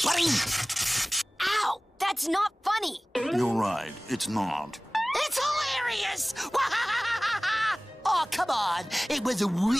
funny! Ow! That's not funny! You're right, it's not. It's hilarious! oh, come on! It was a wee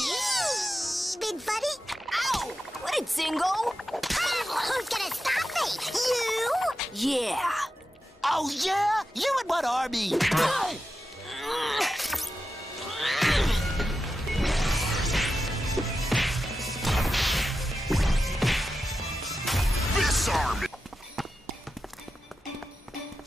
bit funny. Ow! What did Zingo? Who's gonna stop me? You? Yeah. Oh, yeah? You and what army? This army!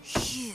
Phew.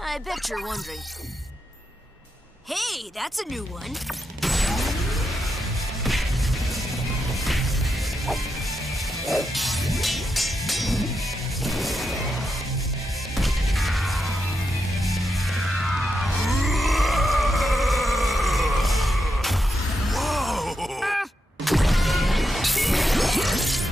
I bet you're wondering. Hey, that's a new one.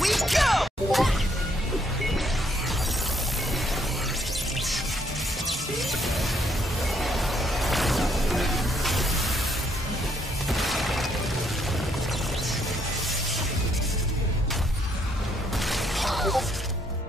We go!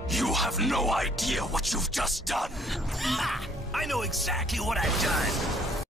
You have no idea what you've just done. I know exactly what I've done.